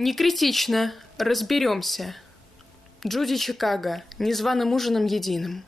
Не критично, разберемся. Джуди Чикаго, незваным ужином единым.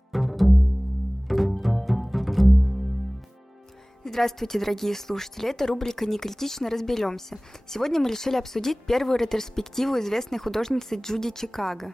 Здравствуйте, дорогие слушатели! Это рубрика «Не критично разберемся». Сегодня мы решили обсудить первую ретроспективу известной художницы Джуди Чикаго.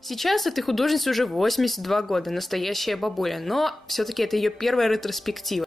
Сейчас этой художнице уже 82 года, настоящая бабуля, но все-таки это ее первая ретроспектива.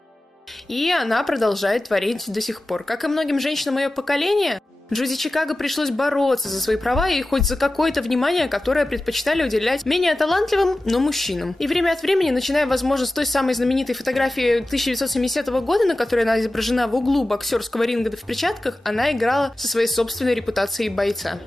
И она продолжает творить до сих пор. Как и многим женщинам ее поколения, Джуди Чикаго пришлось бороться за свои права и хоть за какое-то внимание, которое предпочитали уделять менее талантливым, но мужчинам. И время от времени, начиная, возможно, с той самой знаменитой фотографии 1970 года, на которой она изображена в углу боксерского ринга в перчатках, она играла со своей собственной репутацией бойца.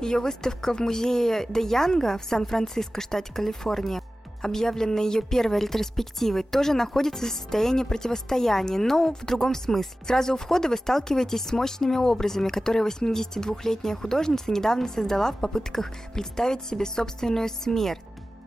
Ее выставка в музее Де Янга в Сан-Франциско, штате Калифорния, объявленная ее первой ретроспективой, тоже находится в состоянии противостояния, но в другом смысле. Сразу у входа вы сталкиваетесь с мощными образами, которые 82-летняя художница недавно создала в попытках представить себе собственную смерть.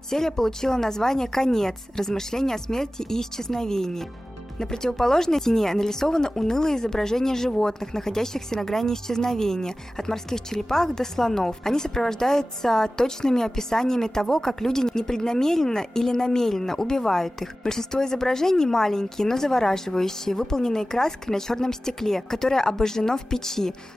Серия получила название «Конец. Размышления о смерти и исчезновении». На противоположной стене нарисовано унылое изображение животных, находящихся на грани исчезновения, от морских черепах до слонов. Они сопровождаются точными описаниями того, как люди непреднамеренно или намеренно убивают их. Большинство изображений маленькие, но завораживающие, выполненные краской на черном стекле, которое обожжено в печи,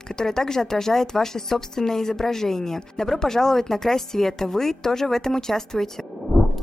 которое также отражает ваше собственное изображение. Добро пожаловать на край света, вы тоже в этом участвуете.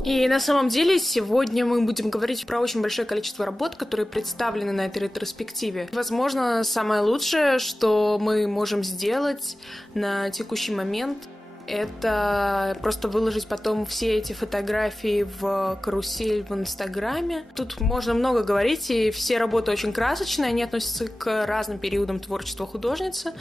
И на самом деле сегодня мы будем говорить про очень большое количество работ, которые представлены на этой ретроспективе. Возможно, самое лучшее, что мы можем сделать на текущий момент, это просто выложить потом все эти фотографии в карусель в Инстаграме. Тут можно много говорить, и все работы очень красочные, они относятся к разным периодам творчества художницы.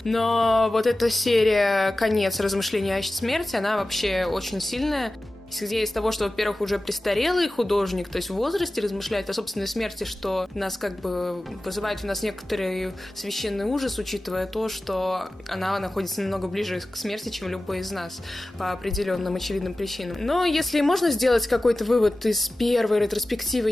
Но вот эта серия «Конец размышления о смерти», она вообще очень сильная исходя из того, что, во-первых, уже престарелый художник, то есть в возрасте размышляет о собственной смерти, что нас как бы вызывает в нас некоторый священный ужас, учитывая то, что она находится намного ближе к смерти, чем любой из нас по определенным очевидным причинам. Но если можно сделать какой-то вывод из первой ретроспективы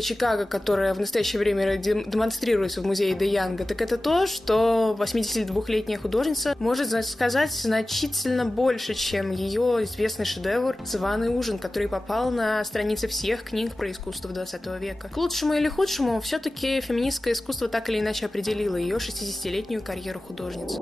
Чикаго, которая в настоящее время демонстрируется в музее Де Янга, так это то, что 82-летняя художница может сказать значительно больше, чем ее известный шедевр «Званый ужин», который попал на страницы всех книг про искусство 20 века. К лучшему или худшему, все-таки феминистское искусство так или иначе определило ее 60-летнюю карьеру художницы.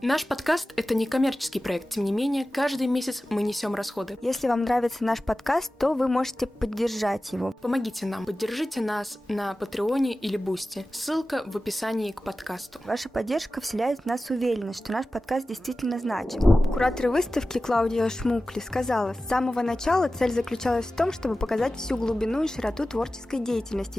Наш подкаст — это не коммерческий проект, тем не менее, каждый месяц мы несем расходы. Если вам нравится наш подкаст, то вы можете поддержать его. Помогите нам, поддержите нас на Патреоне или Boosty. Ссылка в описании к подкасту. Ваша поддержка вселяет в нас уверенность, что наш подкаст действительно значим. Куратор выставки Клаудия Шмукли сказала, с самого начала цель заключалась в том, чтобы показать всю глубину и широту творческой деятельности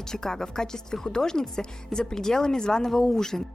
Чикаго в качестве художницы за пределами званого ужина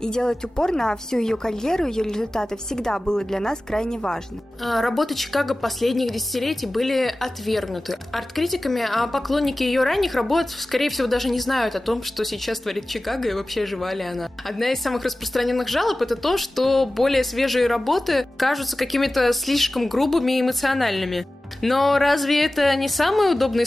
и делать упор на всю ее карьеру, ее результаты всегда было для нас крайне важно. А, работы Чикаго последних десятилетий были отвергнуты арт-критиками, а поклонники ее ранних работ, скорее всего, даже не знают о том, что сейчас творит Чикаго и вообще жива ли она. Одна из самых распространенных жалоб — это то, что более свежие работы кажутся какими-то слишком грубыми и эмоциональными. Но разве это не самый удобный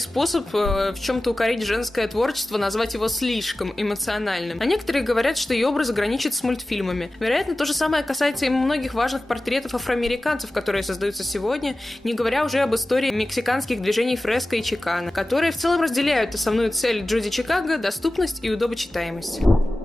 способ э, в чем-то укорить женское творчество, назвать его слишком эмоциональным? А некоторые говорят, что ее образ граничит с мультфильмами. Вероятно, то же самое касается и многих важных портретов афроамериканцев, которые создаются сегодня, не говоря уже об истории мексиканских движений фреска и чикана, которые в целом разделяют основную цель Джуди Чикаго – доступность и удобочитаемость.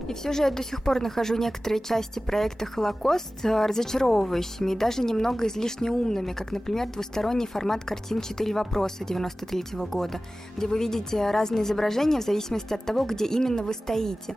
И все же я до сих пор нахожу некоторые части проекта «Холокост» э, разочаровывающими и даже немного излишне умными, как, например, двусторонний формат картин «Четыре вопроса» 93 года, где вы видите разные изображения в зависимости от того, где именно вы стоите.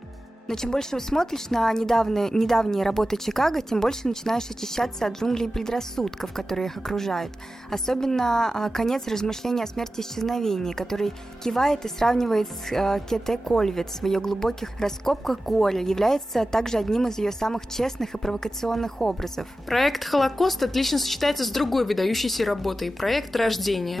Но чем больше смотришь на недавние, недавние работы Чикаго, тем больше начинаешь очищаться от джунглей предрассудков, которые их окружают. Особенно а, конец размышления о смерти и исчезновении, который кивает и сравнивает с а, Кете Кольвиц в ее глубоких раскопках горя, является также одним из ее самых честных и провокационных образов. Проект «Холокост» отлично сочетается с другой выдающейся работой – проект «Рождение»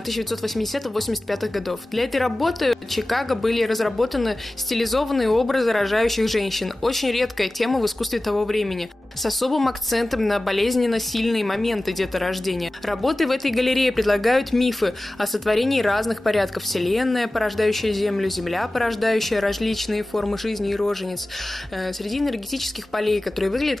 1980-85 годов. Для этой работы Чикаго были разработаны стилизованные образы рожающих женщин женщин. Очень редкая тема в искусстве того времени. С особым акцентом на болезненно сильные моменты деторождения. Работы в этой галерее предлагают мифы о сотворении разных порядков Вселенная, порождающая Землю, Земля, порождающая различные формы жизни и рожениц, э, среди энергетических полей, которые выглядят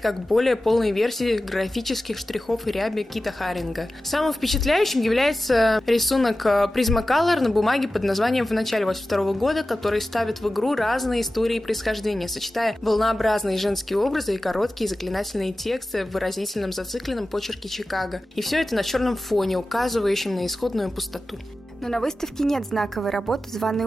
как более полные версии графических штрихов и ряби Кита Харинга. Самым впечатляющим является рисунок Prismacolor на бумаге под названием «В начале 82 года», который ставит в игру разные истории происхождения, сочетая волнообразные женские образы и короткие заклинательные тексты в выразительном зацикленном почерке Чикаго. И все это на черном фоне, указывающем на исходную пустоту. Но на выставке нет знаковой работы «Званый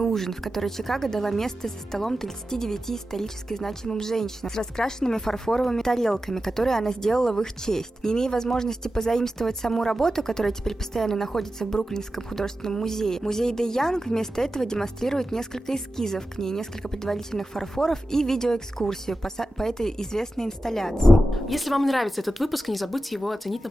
ужин», в которой Чикаго дала место за столом 39 исторически значимым женщинам с раскрашенными фарфоровыми тарелками, которые она сделала в их честь. Не имея возможности позаимствовать саму работу, которая теперь постоянно находится в Бруклинском художественном музее, музей Де Янг вместо этого демонстрирует несколько эскизов к ней, несколько предварительных фарфоров и видеоэкскурсию по, по этой известной инсталляции. Если вам нравится этот выпуск, не забудьте его оценить на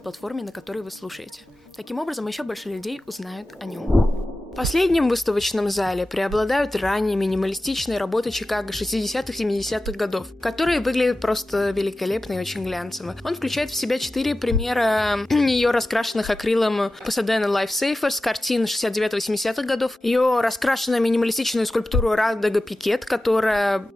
платформе, на которой вы слушаете. Таким образом, еще больше людей узнают о нем. В последнем выставочном зале преобладают ранние минималистичные работы Чикаго 60-70-х годов, которые выглядят просто великолепно и очень глянцево. Он включает в себя четыре примера ее раскрашенных акрилом Pasadena Lifesaver с картин 69-80-х годов, ее раскрашенную минималистичную скульптуру Радега Пикет, которая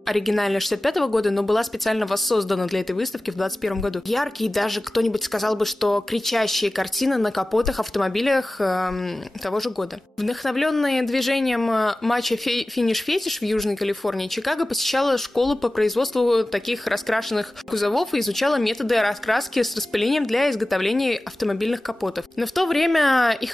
оригинальная 65-го года, но была специально воссоздана для этой выставки в 21 году. Яркие, даже кто-нибудь сказал бы, что кричащие картины на капотах автомобилях эм, того же года. Вдохновляющие Вдохновленные движением э, матча «Финиш Фетиш» в Южной Калифорнии, Чикаго посещала школу по производству таких раскрашенных кузовов и изучала методы раскраски с распылением для изготовления автомобильных капотов. Но в то время их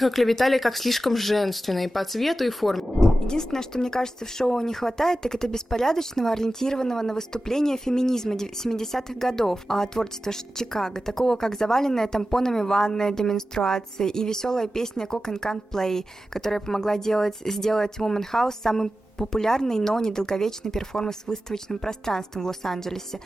оклеветали как слишком женственные по цвету и форме. Единственное, что мне кажется в шоу не хватает, так это беспорядочного, ориентированного на выступление феминизма 70-х годов, а творчество Чикаго, такого как заваленная тампонами ванная для менструации и веселая песня Cock and Can't Play, которая помогла могла делать, сделать Woman House самым популярный, но недолговечный перформанс в выставочном пространстве в Лос-Анджелесе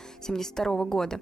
1972 года.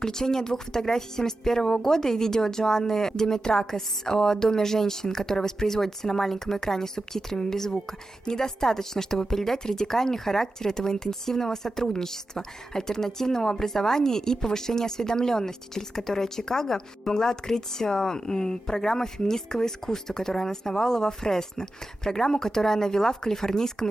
Включение двух фотографий 71 года и видео Джоанны Демитракес о доме женщин, которое воспроизводится на маленьком экране с субтитрами без звука, недостаточно, чтобы передать радикальный характер этого интенсивного сотрудничества, альтернативного образования и повышения осведомленности, через которое Чикаго могла открыть э, программу феминистского искусства, которую она основала во Фресно, программу, которую она вела в Калифорнийском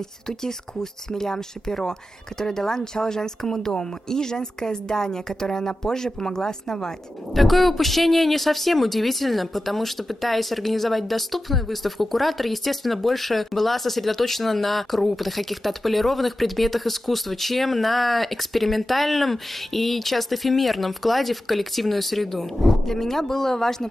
институте искусств с Мириам Шапиро, которая дала начало женскому дому, и женское здание, которое она позже позже помогла основать. Такое упущение не совсем удивительно, потому что, пытаясь организовать доступную выставку, куратор, естественно, больше была сосредоточена на крупных, каких-то отполированных предметах искусства, чем на экспериментальном и часто эфемерном вкладе в коллективную среду. Для меня было важно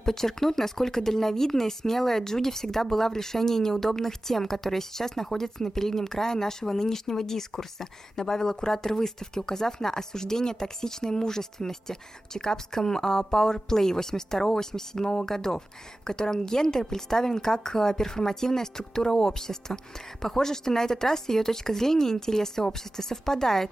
подчеркнуть, насколько дальновидная и смелая Джуди всегда была в решении неудобных тем, которые сейчас находятся на переднем крае нашего нынешнего дискурса, добавила куратор выставки, указав на осуждение токсичной мужественности, в чикагском а, Power Play 82-87 годов, в котором гендер представлен как а, перформативная структура общества. Похоже, что на этот раз ее точка зрения и интересы общества совпадает,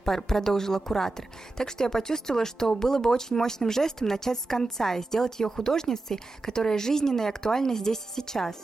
продолжила куратор. Так что я почувствовала, что было бы очень мощным жестом начать с конца и сделать ее художницей, которая жизненна и актуальна здесь и сейчас.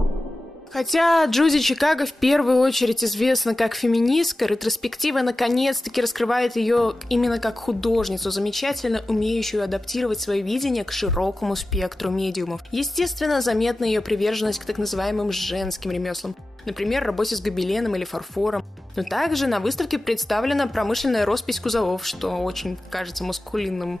Хотя Джуди Чикаго в первую очередь известна как феминистка, ретроспектива наконец-таки раскрывает ее именно как художницу, замечательно умеющую адаптировать свое видение к широкому спектру медиумов. Естественно, заметна ее приверженность к так называемым женским ремеслам, например, работе с гобеленом или фарфором. Но также на выставке представлена промышленная роспись кузовов, что очень кажется маскулинным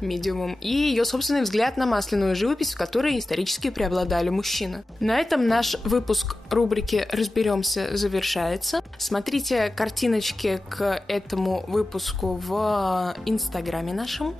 медиумом, и ее собственный взгляд на масляную живопись, в которой исторически преобладали мужчины. На этом наш выпуск рубрики «Разберемся» завершается. Смотрите картиночки к этому выпуску в инстаграме нашем.